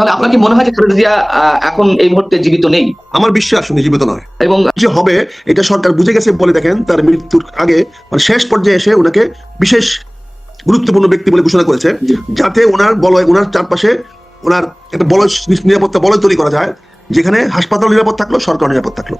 তাহলে আপনার কি মনে হয় যে খালেদা জিয়া এখন এই মুহূর্তে জীবিত নেই? আমার বিশ্বাস উনি জীবিত নয়। এবং যে হবে এটা সরকার বুঝে গেছে বলে দেখেন তার মৃত্যুর আগে মানে শেষ পর্যায়ে এসে ওনাকে বিশেষ গুরুত্বপূর্ণ ব্যক্তি বলে ঘোষণা করেছে যাতে ওনার বলয় ওনার চারপাশে ওনার একটা বলয় নিরাপত্তা বলয় তৈরি করা যায় যেখানে হাসপাতাল নিরাপদ থাকল সরকার নিরাপদ থাকল।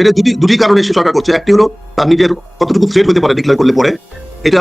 এটা দুটি দুটি কারণে সে সরকার করছে। একটি হলো তার নিজের কতটুকু থ্রেট হতে পারে ডিক্লেয়ার করলে পরে। এটা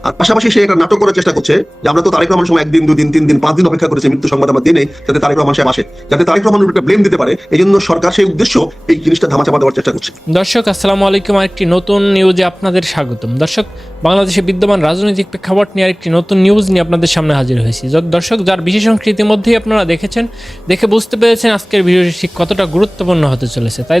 আর পাশাপাশি সে একটা নাটক করার চেষ্টা করছে যে আমরা তো তারেক রহমান সময় একদিন, দুদিন, তিন দিন, পাঁচ দিন অপেক্ষা করেছে মৃত্যু সংবাদ আমার দিনে, যাতে তারেক রহমান সাহেব আসে, যাতে তারেক রহমানের উপর একটা ব্লেম দিতে পারে এই জন্য সরকার সেই উদ্দেশ্য এই জিনিসটা ধামাচাপা দেওয়ার চেষ্টা করছে। দর্শক, আসসালামু আলাইকুম, আরেকটি নতুন নিউজে আপনাদের স্বাগতম। দর্শক বাংলাদেশে বিদ্যমান রাজনৈতিক প্রেক্ষাপট নিয়ে আরেকটি নতুন নিউজ নিয়ে আপনাদের সামনে হাজির হয়েছি। দর্শক, যার বিশেষ অংশ ইতিমধ্যেই আপনারা দেখেছেন, দেখে বুঝতে পেরেছেন আজকের ভিডিওটি ঠিক কতটা গুরুত্বপূর্ণ হতে চলেছে। তাই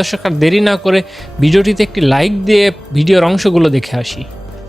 দর্শক, আর দেরি না করে ভিডিওটিতে একটি লাইক দিয়ে ভিডিওর অংশগুলো দেখে আসি।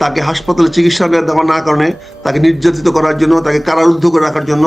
তাকে হাসপাতালে চিকিৎসা দেওয়া না কারণে তাকে নির্যাতিত করার জন্য, তাকে কারারুদ্ধ করে রাখার জন্য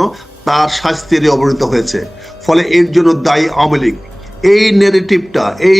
তার শাস্তির অবনীত হয়েছে। ফলে এর জন্য দায়ী আওয়ামী লীগ। এই নেগেটিভটা এই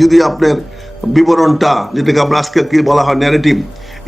যদি আপনার বিবরণটা, যেটাকে আমরা আজকে কি বলা হয় ন্যারেটিভ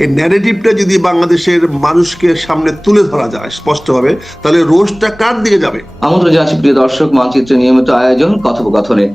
এই ন্যারেটিভটা যদি বাংলাদেশের মানুষকে সামনে তুলে ধরা যায় স্পষ্টভাবে, তাহলে রোজটা কার দিকে যাবে? আমন্ত্রণ জানাচ্ছি প্রিয় দর্শক মানচিত্রের নিয়মিত আয়োজন, কথোপকথনে।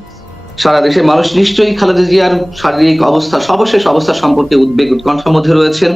সারা দেশের মানুষ নিশ্চয়ই খালেদা জিয়ার শারীরিক অবস্থা, সর্বশেষ অবস্থা সম্পর্কে উদ্বেগ উৎকণ্ঠার মধ্যে রয়েছেন।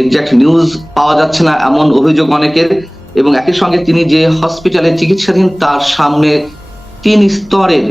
এক্সাক্ট নিউজ পাওয়া যাচ্ছে না এমন অভিযোগ অনেকের এবং একই সঙ্গে তিনি যে হসপিটালে চিকিৎসাধীন, তার সামনে তিন স্তরের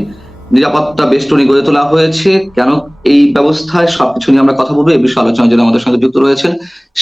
নিরাপত্তা বেষ্টনী গড়ে তোলা হয়েছে। কেন এই ব্যবস্থায় সবকিছু নিয়ে আমরা কথা বলব এই বিষয়ে আলোচনার জন্য আমাদের সঙ্গে যুক্ত রয়েছেন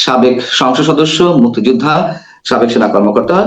সাবেক সংসদ সদস্য মুক্তিযোদ্ধা, সাবেক সেনা কর্মকর্তা,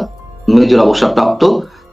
মেজর অবসরপ্রাপ্ত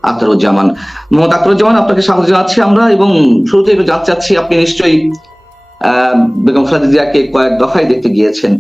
আখতারুজ্জামান। মোহাম্মদ আখতারুজ্জামান আপনাকে স্বাগত জানাচ্ছি আমরা এবং শুরুতে একটু জানতে চাচ্ছি আপনি নিশ্চয়ই বেগম খালেদা জিয়াকে কয়েক দফায় দেখতে গিয়েছেন।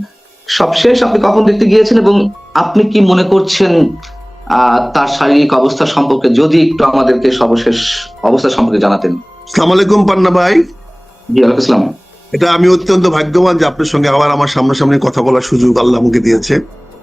সবশেষ আপনি কখন দেখতে গিয়েছেন এবং আপনি কি মনে করছেন তার শারীরিক অবস্থা সম্পর্কে যদি একটু আমাদেরকে সর্বশেষ অবস্থা সম্পর্কে জানাতেন? সালাম আলাইকুম পান্না ভাই। জি আলাইকুম এটা আমি অত্যন্ত ভাগ্যবান যে আপনার সঙ্গে আবার আমার সামনাসামনি কথা বলার সুযোগ আল্লাহ আমাকে দিয়েছে।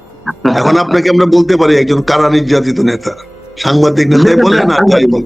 এখন আপনাকে আমরা বলতে পারি একজন কারা নির্যাতিত নেতা। সাংবাদিক বলে না তাই বল।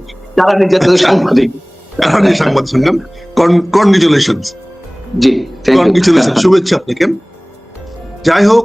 নির্যাতিত সাংবাদিক। সাংবাদিক কনগ্রেচুলেশন জি কনগ্রেচুলেশন শুভেচ্ছা আপনাকে। যাই হোক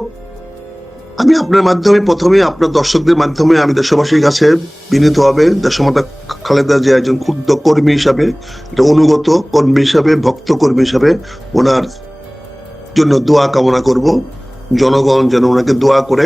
আমি আপনার মাধ্যমে প্রথমে আপনার দর্শকদের মাধ্যমে আমি দেশবাসীর কাছে বিনীত হবে দেশমাতা খালেদা যে একজন ক্ষুদ্র কর্মী হিসাবে একটা অনুগত কর্মী হিসাবে ভক্ত কর্মী হিসাবে ওনার জন্য দোয়া কামনা করব। জনগণ যেন ওনাকে দোয়া করে।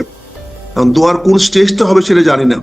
কারণ দোয়ার কোন স্টেজটা হবে সেটা জানি না।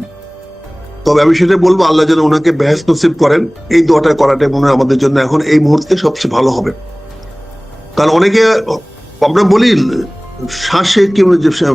তবে আমি সেটা বলব আল্লাহ যেন ওনাকে বেহেস নসিব করেন। এই দোয়াটা করাটা মনে হয় আমাদের জন্য এখন এই মুহূর্তে সবচেয়ে ভালো হবে। কারণ অনেকে আমরা বলি শ্বাসে কি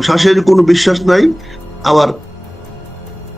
শ্বাসের কোনো বিশ্বাস নাই আবার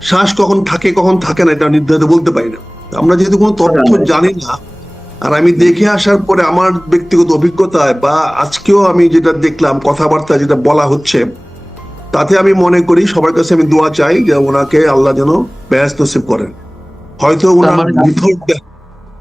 শ্বাস কখন থাকে কখন থাকে না এটা নির্ধারিত বলতে পারি না। আমরা যেহেতু কোনো তথ্য জানি না আর আমি দেখে আসার পরে আমার ব্যক্তিগত অভিজ্ঞতায় বা আজকেও আমি যেটা দেখলাম কথাবার্তা যেটা বলা হচ্ছে তাতে আমি মনে করি সবার কাছে আমি দোয়া চাই যে ওনাকে আল্লাহ যেন ব্যস্ত নসিব করেন। হয়তো ওনার মানে- নিথর দেহ-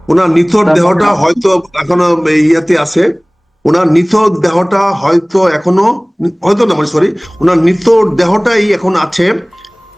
ওনার নিথর দেহটা মানে- হয়তো এখনও ইয়াতে আছে। ওনার নিথর দেহটা হয়তো এখনও হয়তো না মানে সরি ওনার নিথর দেহটাই এখন আছে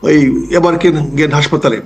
ওই এবার গেট হাসপাতালে।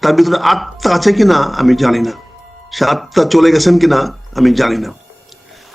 তার ভিতরে আত্মা আছে কিনা আমি জানি না। সে আত্মা চলে গেছেন কিনা আমি জানি না।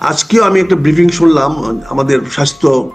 আজকেও আমি একটা ব্রিফিং শুনলাম আমাদের স্বাস্থ্য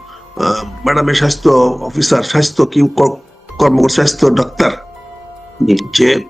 ম্যাডামের স্বাস্থ্য অফিসার স্বাস্থ্য কি কর- কর্মকর্তা স্বাস্থ্য ডাক্তার যে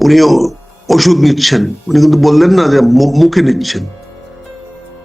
উনিও ওষুধ নিচ্ছেন। উনি কিন্তু বললেন না যে মুখে নিচ্ছেন।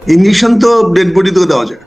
ইঞ্জেকশন তো ডেড বডি তো দেওয়া যায়।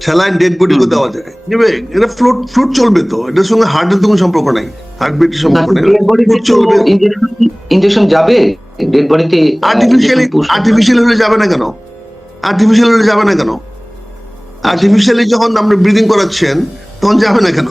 স্যালাইন ডেড বডি তো দেওয়া যায়। নেবে এটা ফ্লুট ফ্লুট চলবে তো। এটার সঙ্গে হার্টের তো কোনো সম্পর্ক নাই। হার্ট বিটের সম্পর্ক নেই। ফ্লুট চলবে। ইনজেকশন যাবে ডেড বডিতে আর্টিফিশিয়ালি আর্টিফিশিয়াল হলে যাবে না কেন? আর্টিফিশিয়াল হলে যাবে না কেন? আর্টিফিশিয়ালি যখন আপনি ব্রিদিং করাচ্ছেন, তখন যাবে না কেন?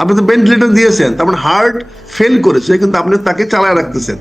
আপনি তো ভেন্টিলেটর দিয়েছেন, তার মানে হার্ট ফেল করেছে, কিন্তু আপনি তাকে চালায় রাখতেছেন।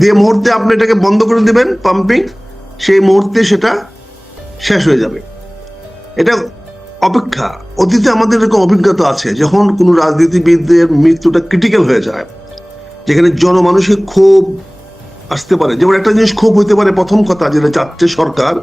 দিয়ে মুহূর্তে আপনি এটাকে বন্ধ করে দিবেন পাম্পিং সেই মুহূর্তে সেটা শেষ হয়ে যাবে। এটা অপেক্ষা। অতীতে আমাদের এরকম অভিজ্ঞতা আছে, যখন কোনো রাজনীতিবিদদের মৃত্যুটা ক্রিটিক্যাল হয়ে যায়, যেখানে জনমানুষের ক্ষোভ আসতে পারে। যেমন একটা জিনিস ক্ষোভ হইতে পারে, প্রথম কথা যেটা চাচ্ছে সরকার,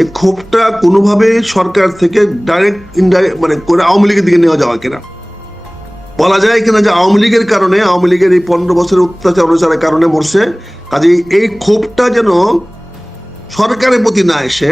এই ক্ষোভটা কোনোভাবে সরকার থেকে ডাইরেক্ট ইনডাইরেক্ট মানে করে আওয়ামী লীগের দিকে নেওয়া যাওয়া কিনা? বলা যায় কিনা যে আওয়ামী লীগের কারণে, আওয়ামী লীগের এই পনেরো বছরের অত্যাচার অনাচারের কারণে মরছে। কাজে এই ক্ষোভটা যেন সরকারের প্রতি না এসে,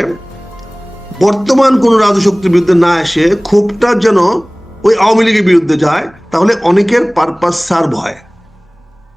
বর্তমান কোন রাজশক্তির বিরুদ্ধে না এসে ক্ষোভটা যেন ওই আওয়ামী লীগের বিরুদ্ধে যায়, তাহলে অনেকের পারপাস সার্ভ হয়।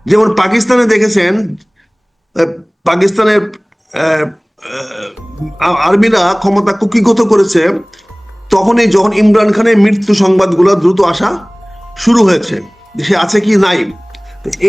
যেমন পাকিস্তানে দেখেছেন পাকিস্তানের আর্মিরা ক্ষমতা কুকিগত করেছে, তখনই যখন ইমরান খানের মৃত্যু সংবাদগুলো দ্রুত আসা শুরু হয়েছে দেশে আছে কি নাই?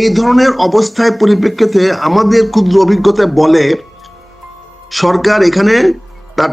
এই ধরনের অবস্থায় পরিপ্রেক্ষিতে আমাদের ক্ষুদ্র অভিজ্ঞতা বলে, সরকার এখানে তার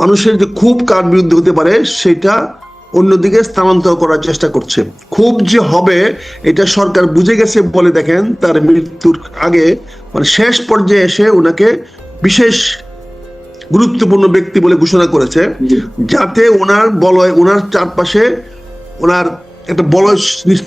মানুষের যে খুব কার বিরুদ্ধে হতে পারে, সেটা অন্যদিকে স্থানান্তর করার চেষ্টা করছে। খুব যে হবে এটা সরকার বুঝে গেছে বলে দেখেন তার মৃত্যুর আগে মানে শেষ পর্যায়ে এসে ওনাকে বিশেষ গুরুত্বপূর্ণ ব্যক্তি বলে ঘোষণা করেছে যাতে ওনার বলয় ওনার চারপাশে ওনার একটা বলয়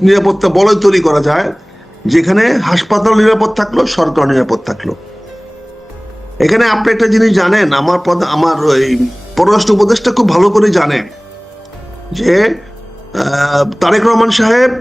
নিরাপত্তা বলয় তৈরি করা যায় যেখানে হাসপাতাল নিরাপদ থাকল সরকার নিরাপদ থাকল। এখানে আপনি একটা জিনিস জানেন আমার আমার ওই পররাষ্ট্র উপদেষ্টা খুব ভালো করে জানে। যে তারেক রহমান সাহেব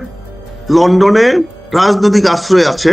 লন্ডনে রাজনৈতিক আশ্রয় আছে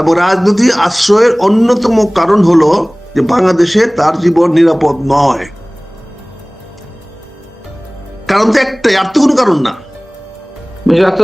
এবং রাজনৈতিক আশ্রয়ের অন্যতম কারণ হলো যে বাংলাদেশে তার জীবন নিরাপদ নয়। কারণ তো একটাই, আর তো কোনো কারণ না।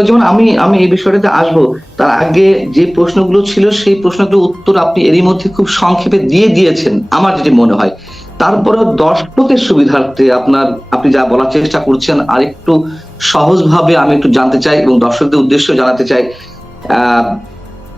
যেমন আমি আমি এই বিষয়টাতে আসব। তার আগে যে প্রশ্নগুলো ছিল, সেই প্রশ্নগুলোর উত্তর আপনি এরই মধ্যে খুব সংক্ষেপে দিয়ে দিয়েছেন, আমার যেটি মনে হয়। তারপরে দর্শকের সুবিধার্থে আপনার, আপনি যা বলার চেষ্টা করছেন আর একটু সহজভাবে আমি একটু জানতে চাই এবং দর্শকদের উদ্দেশ্য জানাতে চাই।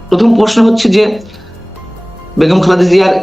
প্রথম প্রশ্ন হচ্ছে যে, বেগম খালেদা জিয়ার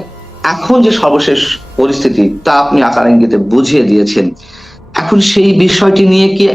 এখন যে সর্বশেষ পরিস্থিতি, তা আপনি আকার ইঙ্গিতে বুঝিয়ে দিয়েছেন। এখন সেই বিষয়টি নিয়ে কি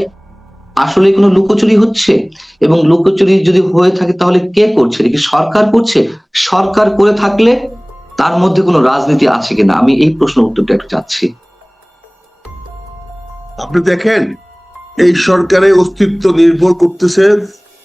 আসলে কোনো লুকোচুরি হচ্ছে? এবং লুকোচুরি যদি হয়ে থাকে তাহলে কে করছে? কি সরকার করছে? সরকার করে থাকলে তার মধ্যে কোনো রাজনীতি আছে কিনা? আমি এই প্রশ্ন উত্তরটা একটু চাচ্ছি। আপনি দেখেন এই সরকারের অস্তিত্ব নির্ভর করতেছে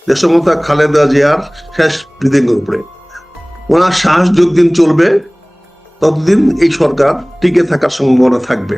দেশমতা খালেদা জিয়ার শেষ হৃদয়ের উপরে। ওনার শ্বাস যতদিন চলবে ততদিন এই সরকার টিকে থাকার সম্ভাবনা থাকবে।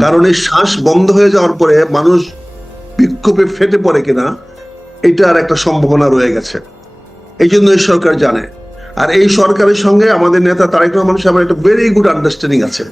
কারণ এই শ্বাস বন্ধ হয়ে যাওয়ার পরে মানুষ বিক্ষোভে ফেটে পড়ে কিনা এটার একটা সম্ভাবনা রয়ে গেছে। এই জন্য এই সরকার জানে। আর এই সরকারের সঙ্গে আমাদের নেতা তারেক রহমান সাহেবের একটা ভেরি গুড আন্ডারস্ট্যান্ডিং আছে।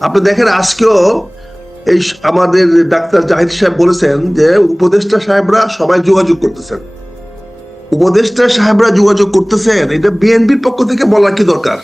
আপনি দেখেন আজকেও এই আমাদের ডাক্তার জাহিদ সাহেব বলেছেন যে উপদেষ্টা সাহেবরা সবাই যোগাযোগ করতেছেন। উপদেষ্টা সাহেবরা যোগাযোগ করতেছেন, এটা বিএনপির পক্ষ থেকে বলার কি দরকার?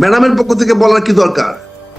ম্যাডামের পক্ষ থেকে বলার কি দরকার?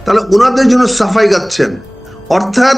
তাহলে ওনাদের জন্য সাফাই গাচ্ছেন। অর্থাৎ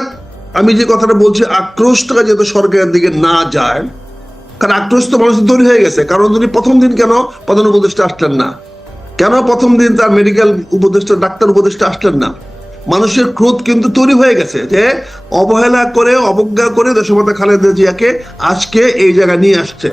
আমি যে কথাটা বলছি, আক্রোশটা যাতে সরকারের দিকে না যায় কারণ আক্রোশ তো মানুষের তৈরি হয়ে গেছে। কারণ তিনি প্রথম দিন কেন প্রধান উপদেষ্টা আসলেন না? কেন প্রথম দিন তার মেডিকেল উপদেষ্টা, ডাক্তার উপদেষ্টা আসলেন না? মানুষের ক্রোধ কিন্তু তৈরি হয়ে গেছে যে অবহেলা করে, অবজ্ঞা করে দেশমাতা খালেদা জিয়াকে আজকে এই জায়গায় নিয়ে আসছে।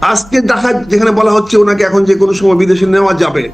আজকে দেখা যেখানে বলা হচ্ছে ওনাকে এখন যে কোনো সময় বিদেশে নেওয়া যাবে।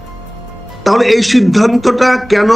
তাহলে এই সিদ্ধান্তটা কেন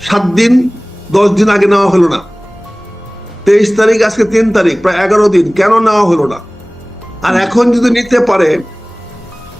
সাত দিন, দশ দিন আগে নেওয়া হলো না? তেইশ তারিখ, আজকে তিন তারিখ, প্রায় এগারো দিন, কেন নেওয়া হলো না? আর এখন যদি নিতে পারে,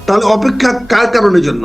তাহলে অপেক্ষা কার কারণের জন্য?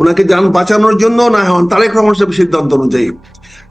ওনাকে যান বাঁচানোর জন্য না এখন তারেক রহমান সাহেবের সিদ্ধান্ত অনুযায়ী?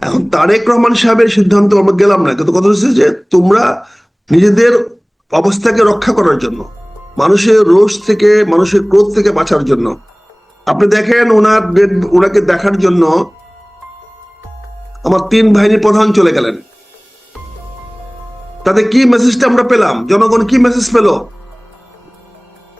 এখন তারেক রহমান সাহেবের সিদ্ধান্ত আমরা গেলাম না, কিন্তু কথা হচ্ছে যে তোমরা নিজেদের অবস্থাকে রক্ষা করার জন্য, মানুষের রোষ থেকে, মানুষের ক্রোধ থেকে বাঁচার জন্য। আপনি দেখেন ওনার ওনাকে দেখার জন্য আমার তিন বাহিনীর প্রধান চলে গেলেন। তাতে কি মেসেজটা আমরা পেলাম? জনগণ কি মেসেজ পেল?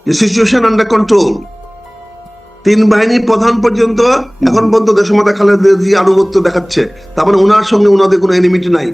যে সিচুয়েশন আন্ডার কন্ট্রোল তিন বাহিনীর প্রধান পর্যন্ত এখন পর্যন্ত দেশমাতা খালেদা জিয়া আনুগত্য দেখাচ্ছে তার মানে ওনার সঙ্গে ওনাদের কোনো এনিমিটি নাই।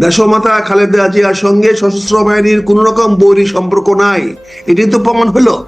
দেশমাতা খালেদা জিয়ার সঙ্গে সশস্ত্র বাহিনীর কোন রকম বৈরী সম্পর্ক নাই। এটাই তো প্রমাণ হলো।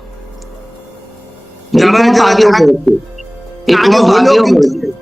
যারা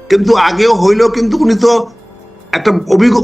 কিন্তু- আগেও হইলেও কিন্তু উনি তো একটা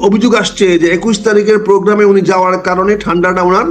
অভিযোগ আসছে যে একুশ তারিখের প্রোগ্রামে উনি যাওয়ার কারণে ঠান্ডাটা ওনার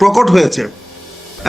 প্রকট হয়েছে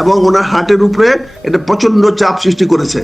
এবং ওনার হার্টের উপরে এটা প্রচণ্ড চাপ সৃষ্টি করেছে।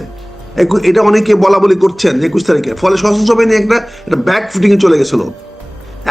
এটা অনেকে বলা বলি করছেন একুশ তারিখে। ফলে সশস্ত্র বাহিনী একটা একটা ব্যাক ফুটিং এ চলে গেছিল।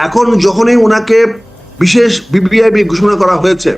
এখন যখনই ওনাকে বিশেষ বিবিআইবি ঘোষণা করা হয়েছে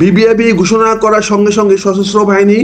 বিবিআইবি ঘোষণা করার সঙ্গে সঙ্গে সশস্ত্র বাহিনী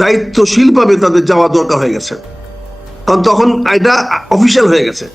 দায়িত্বশীলভাবে তাদের যাওয়া দরকার হয়ে গেছে। কারণ তখন এটা অফিসিয়াল হয়ে গেছে।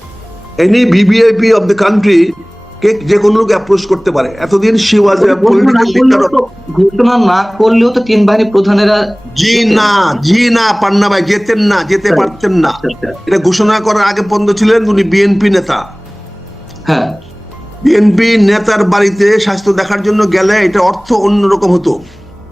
Any VVIP of the country কে যে কোনো লোক অ্যাপ্রোচ করতে পারে। এতদিন ওয়াজ ঘোষণা না করলেও তো- তিন বাহিনী প্রধানেরা জি না জি না পান্না ভাই যেতেন না যেতে পারতেন না। এটা ঘোষণা করার আগে পর্যন্ত ছিলেন উনি বিএনপি নেতা। হ্যাঁ। বিএনপি নেতার বাড়িতে স্বাস্থ্য দেখার জন্য গেলে এটা অর্থ অন্যরকম হতো।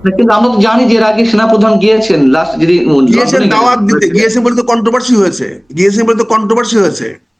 কিন্তু আমরা তো জানি যে এর আগে সেনাপ্রধান গিয়েছেন লাস্ট যদি গিয়েছেন দাওয়াত দিতে গিয়েছেন। বলে তো কন্ট্রোভার্সি হয়েছে। গিয়েছেন বলে তো কন্ট্রোভার্সি হয়েছে।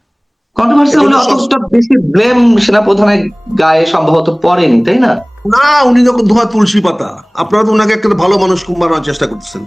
কন্ট্রোভার্সি হলে অতটা বেশি ব্লেম সেনাপ্রধানের গায়ে সম্ভবত পড়েনি তাই না? না উনি যখন ধোয়া তুলসী পাতা আপনারা তো ওনাকে একটা ভালো মানুষ চেষ্টা করতেছেন।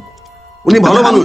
উনি ভালো হ্যাঁ, মানুষ।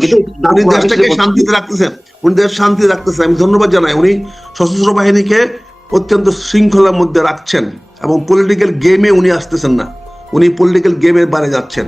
উনি দেশটাকে শান্তিতে রাখতেছেন। উনি দেশ শান্তি রাখতেছেন। আমি ধন্যবাদ জানাই। উনি সশস্ত্র বাহিনীকে অত্যন্ত শৃঙ্খলার মধ্যে রাখছেন এবং পলিটিক্যাল গেমে উনি আসতেছেন না। উনি পলিটিক্যাল গেমের বাইরে যাচ্ছেন।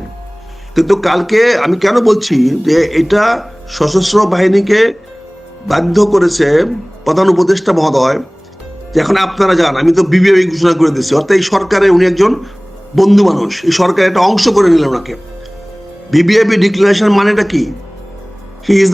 কিন্তু কালকে আমি কেন বলছি যে এটা সশস্ত্র বাহিনীকে বাধ্য করেছে প্রধান উপদেষ্টা মহোদয় যে এখন আপনারা যান আমি তো বিবিআই ঘোষণা করে দিচ্ছি অর্থাৎ এই সরকারে উনি একজন বন্ধু মানুষ এই সরকার একটা অংশ করে নিলেন ওনাকে। বিবিআইপি ডিক্লারেশন মানেটা কি? হি ইজ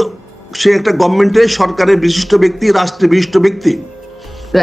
সে একটা গভর্নমেন্টের সরকারের বিশিষ্ট ব্যক্তি রাষ্ট্রের বিশিষ্ট ব্যক্তি।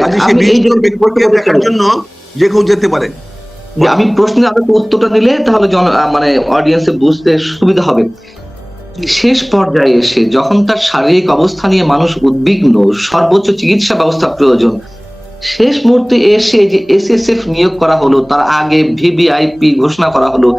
কাজে সে আমি বিশিষ্ট ব্যক্তিকে দেখার জন্য যে কেউ যেতে পারে। আমি প্রশ্নের একটু উত্তরটা দিলে তাহলে মানে অডিয়েন্সে বুঝতে সুবিধা হবে। শেষ পর্যায়ে এসে যখন তার শারীরিক অবস্থা নিয়ে মানুষ উদ্বিগ্ন, সর্বোচ্চ চিকিৎসা ব্যবস্থা প্রয়োজন, শেষ মুহূর্তে এসে যে এসএসএফ নিয়োগ করা হলো, তার আগে ভিভিআইপি ঘোষণা করা হলো,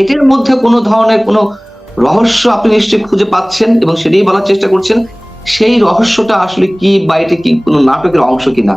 এটার মধ্যে কোনো ধরনের কোনো রহস্য আপনি নিশ্চয়ই খুঁজে পাচ্ছেন এবং সেটাই বলার চেষ্টা করছেন, সেই রহস্যটা আসলে কি বা এটা কি কোনো নাটকের অংশ কিনা?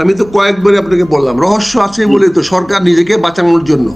আমি তো কয়েকবার আপনাকে বললাম, রহস্য আছে বলে তো সরকার নিজেকে বাঁচানোর জন্য।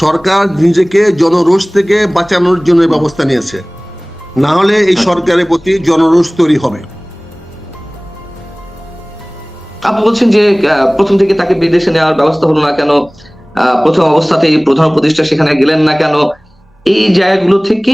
সরকার নিজেকে জনরোষ থেকে বাঁচানোর জন্য ব্যবস্থা নিয়েছে। না হলে এই সরকারের প্রতি জনরোষ তৈরি হবে। আপনি বলছেন যে প্রথম থেকে তাকে বিদেশে নেওয়ার ব্যবস্থা হলো না কেন? প্রথম অবস্থাতেই প্রধান প্রতিষ্ঠা সেখানে গেলেন না কেন? এই জায়গাগুলো থেকে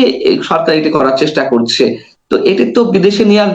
সরকার এটি করার চেষ্টা করছে। তো এটি তো বিদেশে নেওয়ার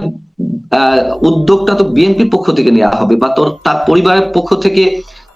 উদ্যোগটা তো বিএনপির পক্ষ থেকে নেওয়া হবে বা তোর, তার পরিবারের পক্ষ থেকে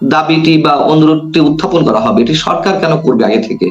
দাবিটি বা অনুরোধটি উত্থাপন করা হবে, এটি সরকার কেন করবে আগে থেকে?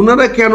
ওনারা কেন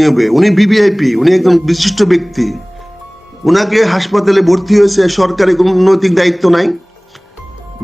নেবে উনি বিবিআইপি উনি একজন বিশিষ্ট ব্যক্তি। উনাকে হাসপাতালে ভর্তি হয়েছে, সরকারের কোনো নৈতিক দায়িত্ব নাই।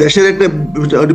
দেশের একটা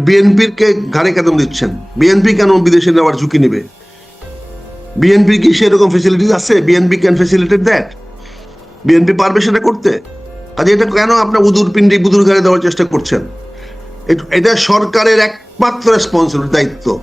বিএনপির কে ঘাড়ে কেন দিচ্ছেন। বিএনপি কেন বিদেশে নেওয়ার ঝুঁকি নেবে? বিএনপি কি সেরকম ফেসিলিটিস আছে? BNP can facilitate that BNP পারবে সেটা করতে? কাজে এটা কেন আপনার উদুর পিন্ডি বুদুর ঘাড়ে দেওয়ার চেষ্টা করছেন? এট- সরকারের একমাত্র রেসপন্সিবিলিটি দায়িত্ব।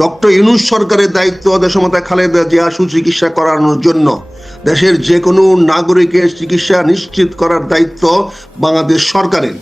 ডক্টর ইউনুস সরকারের দায়িত্ব দেশমাতা খালেদা জিয়া সুচিকিৎসা করানোর জন্য। দেশের যে কোনো নাগরিকের চিকিৎসা নিশ্চিত করার দায়িত্ব বাংলাদেশ সরকারের।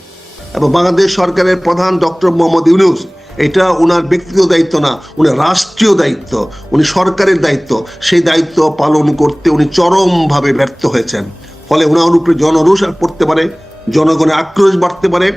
এবং বাংলাদেশ সরকারের প্রধান ডক্টর মোহাম্মদ ইউনুস, এটা ওনার ব্যক্তিগত দায়িত্ব না, উনি রাষ্ট্রীয় দায়িত্ব, উনি সরকারের দায়িত্ব। সেই দায়িত্ব পালন করতে উনি চরমভাবে ব্যর্থ হয়েছেন। ফলে ওনার উপরে জনরোষ পড়তে পারে, জনগণের আক্রোশ বাড়তে পারে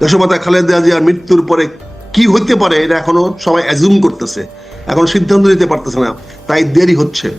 দেশমাতা খালেদা জিয়ার মৃত্যুর পরে কি হইতে পারে এটা এখনও সবাই অ্যাজুম করতেছে। এখন সিদ্ধান্ত নিতে পারতেছে না। তাই দেরি হচ্ছে।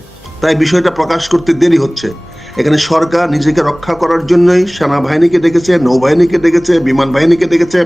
তাই বিষয়টা প্রকাশ করতে দেরি হচ্ছে। এখানে সরকার নিজেকে রক্ষা করার জন্যই সেনাবাহিনীকে ডেকেছে, নৌবাহিনীকে ডেকেছে বিমান বাহিনীকে ডেকেছে।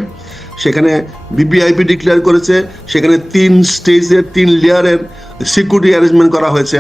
সেখানে বিবিআইপি ডিক্লেয়ার করেছে। সেখানে তিন স্টেজের তিন লেয়ারের সিকিউরিটি অ্যারেঞ্জমেন্ট করা হয়েছে।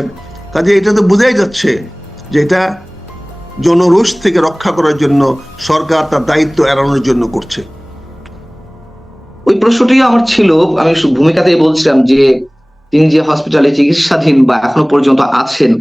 কাজে এটা তো বোঝাই যাচ্ছে যে এটা জনরোষ থেকে রক্ষা করার জন্য সরকার তার দায়িত্ব এড়ানোর জন্য করছে। ওই প্রশ্নটি আমার ছিল। আমি ভূমিকাতেই বলছিলাম যে, তিনি যে হসপিটালে চিকিৎসাধীন বা এখনও পর্যন্ত আছেন,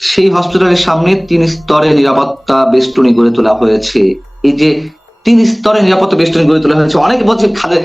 সেই হসপিটালের সামনে তিন স্তরে নিরাপত্তা বেষ্টনী গড়ে তোলা হয়েছে। এই যে তিন স্তরে নিরাপত্তা বেষ্টনী গড়ে তোলা হয়েছে, অনেকে বলছে খালে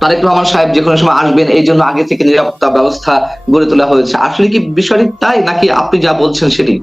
তারেক রহমান সাহেব যে কোনো সময় আসবেন, এই জন্য আগে থেকে নিরাপত্তা ব্যবস্থা গড়ে তোলা হয়েছে। আসলে কি বিষয়টি তাই, নাকি আপনি যা বলছেন সেটি?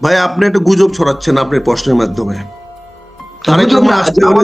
ভাই, আপনি একটা গুজব ছড়াচ্ছেন আপনার প্রশ্নের মাধ্যমে। তারেক সমান আসতে হলে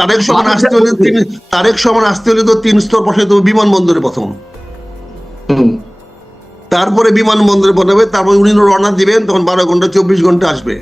তারেক সমান আসতে হলে তিন তারেক সমান আসতে হলে তো তিন স্তর বসাইতে হবে বিমানবন্দরে প্রথম। তারপরে বিমানবন্দরে বানাবে তারপরে উনি রওনা দিবেন তখন বারো ঘণ্টা চব্বিশ ঘণ্টা আসবে।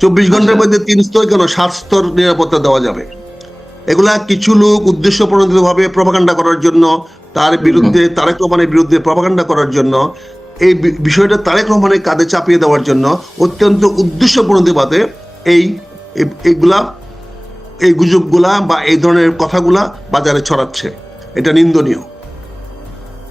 চব্বিশ ঘণ্টার মধ্যে তিন স্তর কেন? সাত স্তর নিরাপত্তা দেওয়া যাবে। এগুলা কিছু লোক উদ্দেশ্য প্রণোদিত ভাবে প্রপাগান্ডা করার জন্য তার বিরুদ্ধে তারেক রহমানের বিরুদ্ধে প্রপাগান্ডা করার জন্য এই বিষয়টা তারেক রহমানের কাঁধে চাপিয়ে দেওয়ার জন্য অত্যন্ত উদ্দেশ্য প্রণোদিতভাবে এই এ- এগুলা, এই গুজবগুলা বা এই ধরনের কথাগুলা বাজারে ছড়াচ্ছে। এটা নিন্দনীয়।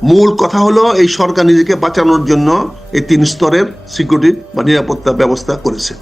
মূল কথা হলো, এই সরকার নিজেকে বাঁচানোর জন্য এই তিন স্তরের সিকিউরিটি বা নিরাপত্তা ব্যবস্থা করেছে।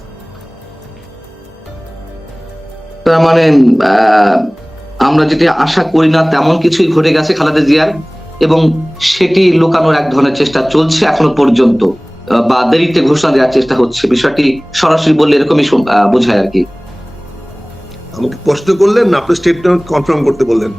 তার মানে আমরা যেটি আশা করি না, তেমন কিছুই ঘটে গেছে খালেদা জিয়ার, এবং সেটি লুকানোর এক ধরনের চেষ্টা চলছে এখনও পর্যন্ত। বা দেরিতে ঘোষণা দেওয়ার চেষ্টা হচ্ছে। বিষয়টি সরাসরি বললে এরকমই বোঝায় আর কি। আমাকে প্রশ্ন করলেন না আপনার স্টেটমেন্ট কনফার্ম করতে বললেন।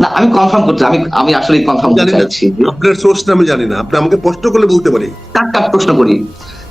না আমি কনফার্ম করতে আমি আমি আসলে কনফার্ম করতে চাইছি আপনার সোর্সটা আমি জানি না। আপনি আমাকে প্রশ্ন করলে বলতে পারি। কাট কাট প্রশ্ন করি?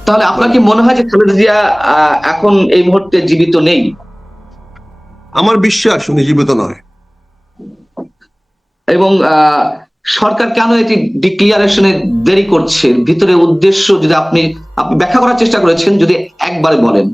তাহলে আপনার কি মনে হয় যে খালেদা জিয়া এখন এই মুহূর্তে জীবিত নেই? আমার বিশ্বাস উনি জীবিত নয়। এবং আহ, সরকার কেন এটি ডিক্লিয়ারেশনে দেরি করছে? ভিতরে উদ্দেশ্য যদি আপনি ব্যাখ্যা করার চেষ্টা করেছেন, যদি একবারে বলেন।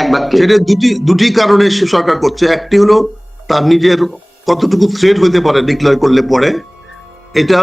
এক বাক্যে। সেটা দুটি দুটি কারণে সে সরকার করছে। একটি হলো, তার নিজের কতটুকু থ্রেট হতে পারে ডিক্লেয়ার করলে পরে। এটা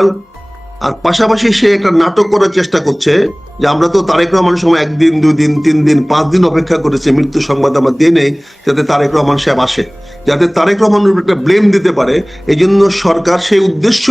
আর পাশাপাশি সে একটা নাটক করার চেষ্টা করছে, যে আমরা তো তারেক রহমানের সময় একদিন দুই দিন তিন দিন, পাঁচ দিন অপেক্ষা করেছি মৃত্যু সংবাদ আমরা দিয়ে নেই, যাতে তারেক রহমান সাহেব আসে। যাতে তারেক রহমানের উপর একটা ব্লেম দিতে পারে এই জন্য সরকার সেই উদ্দেশ্য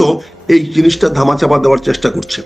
এই জিনিসটা ধামাচাপা দেওয়ার চেষ্টা করছে।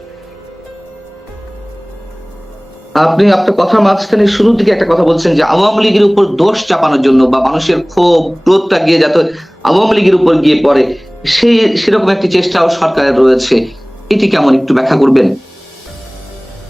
আপনি আপনার কথার মাঝখানে শুরু থেকে একটা কথা বলছেন যে আওয়ামী লীগের উপর দোষ চাপানোর জন্য বা মানুষের ক্ষোভ ক্রোধটা গিয়ে যাতে আওয়ামী লীগের উপর গিয়ে পড়ে সেই সেরকম একটি চেষ্টাও সরকারের রয়েছে। এটি কেমন একটু ব্যাখ্যা করবেন?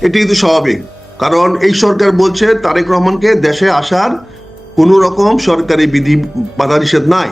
এটি কিন্তু স্বাভাবিক। কারণ এই সরকার বলছে তারেক রহমানকে দেশে আসার কোন রকম সরকারি বিধি বাধা নিষেধ নাই।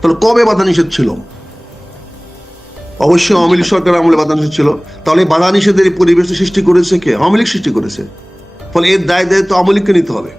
তাহলে কবে বাধা নিষেধ ছিল? অবশ্যই আওয়ামী লীগ সরকার আমলে বাধা নিষেধ ছিল। তাহলে বাধা নিষেধের পরিবেশ সৃষ্টি করেছে কে? আওয়ামী লীগ সৃষ্টি করেছে। ফলে এর দায় দায়িত্ব আওয়ামী লীগকে নিতে হবে।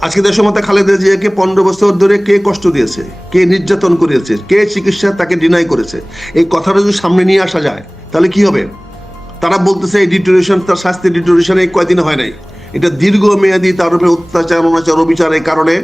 আজকে দেশমাতা খালেদা জিয়াকে পনেরো বছর ধরে কে কষ্ট দিয়েছে? কে নির্যাতন করেছে? কে চিকিৎসা তাকে ডিনাই করেছে? এই কথাটা যদি সামনে নিয়ে আসা যায়, তাহলে কি হবে? তারা বলতেছে এই ডিটোরেশন তার শাস্তি ডিটোরেশন এই কয়দিন হয় নাই। এটা দীর্ঘ মেয়াদী তার উপরে অত্যাচার, অনাচার অবিচারের কারণে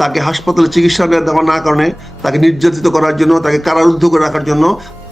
তাকে হাসপাতালে চিকিৎসা দেওয়া না কারণে তাকে নির্যাতিত করার জন্য, তাকে কারারুদ্ধ করে রাখার জন্য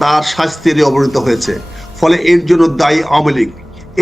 তার শাস্তির অবনীত হয়েছে। ফলে এর জন্য দায়ী আওয়ামী লীগ।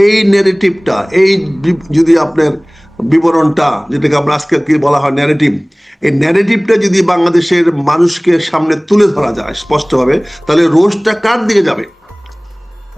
এই নেগেটিভটা এই যদি আপনার বিবরণটা, যেটাকে আমরা আজকে কি বলা হয় ন্যারেটিভ এই ন্যারেটিভটা যদি বাংলাদেশের মানুষকে সামনে তুলে ধরা যায় স্পষ্টভাবে, তাহলে রোষটা কার দিকে যাবে?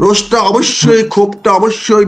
রোষটা অবশ্যই, ক্ষোভটা অবশ্যই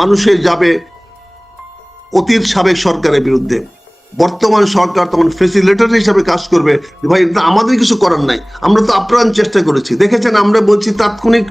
মানুষের যাবে অতীত সাবেক সরকারের বিরুদ্ধে। বর্তমান সরকার তখন ফেসিলেটার হিসাবে কাজ করবে। ভাই আমাদের কিছু করার নাই। আমরা তো আপ্রাণ চেষ্টা করেছি। দেখেছেন, আমরা বলছি তাৎক্ষণিক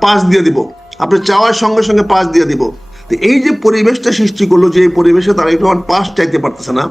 পাস দিয়ে দিব। আপনি চাওয়ার সঙ্গে সঙ্গে পাস দিয়ে দিব। তো এই যে পরিবেশটা সৃষ্টি করল, যে পরিবেশে তারা একটু পাস চাইতে পারতেছে না,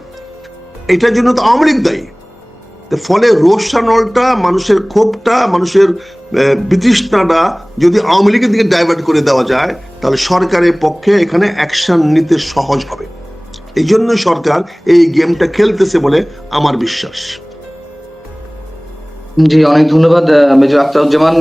এটার জন্য তো আওয়ামী লীগ দায়ী। ফলে রোষানলটা মানুষের ক্ষোভটা, মানুষের বিতৃষ্ণাটা যদি আওয়ামী লীগের দিকে ডাইভার্ট করে দেওয়া যায়, তাহলে সরকারের পক্ষে এখানে অ্যাকশন নিতে সহজ হবে। এই জন্য সরকার এই গেমটা খেলতেছে বলে আমার বিশ্বাস। জি, অনেক ধন্যবাদ মেজর আখতারুজ্জামান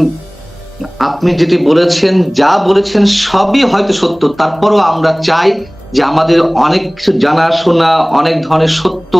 আপনি যেটি বলেছেন, যা বলেছেন, সবই হয়তো সত্য। তারপরও আমরা চাই যে আমাদের অনেক কিছু জানা, শোনা, অনেক ধরনের সত্য,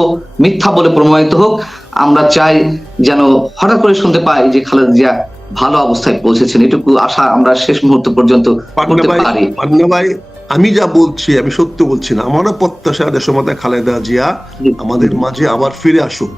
মিথ্যা বলে প্রমাণিত হোক। আমরা চাই যেন হঠাৎ করে শুনতে পাই যে খালেদা জিয়া ভালো অবস্থায় পৌঁছেছেন। এটুকু আশা আমরা শেষ মুহূর্ত পর্যন্ত করতে পারি। আমি যা বলছি আমি সত্য বলছি না। আমারও প্রত্যাশা দেশমাতা খালেদা জিয়া আমাদের মাঝে আবার ফিরে আসুক।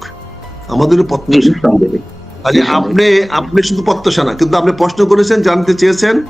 আমাদেরও জি, প্রত্যাশা কাজে আপনি আপনি শুধু প্রত্যাশা না কিন্তু আপনি প্রশ্ন করেছেন জানতে চেয়েছেন।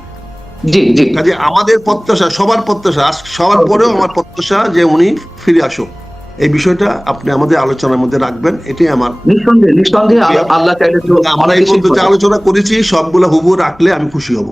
জি জি। কাজে আমাদের প্রত্যাশা সবার প্রত্যাশা সবার পরেও আমার প্রত্যাশা যে উনি ফিরে আসুক। এই বিষয়টা আপনি আমাদের আলোচনার মধ্যে রাখবেন এটাই আমার নিঃসন্দেহে নিঃসন্দেহে আল্লাহ চাইলে আমরা এই পর্যন্ত যে আলোচনা করেছি সবগুলো হুবু রাখলে আমি খুশি হব।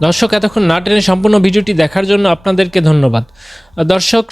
দর্শক এতক্ষণ না টেনে সম্পূর্ণ ভিডিওটি দেখার জন্য আপনাদেরকে ধন্যবাদ। দর্শক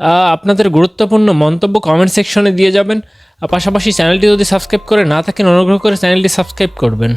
আহ, আপনাদের গুরুত্বপূর্ণ মন্তব্য কমেন্ট সেকশনে দিয়ে যাবেন। আর পাশাপাশি চ্যানেলটি যদি সাবস্ক্রাইব করে না থাকেন অনুগ্রহ করে চ্যানেলটি সাবস্ক্রাইব করবেন।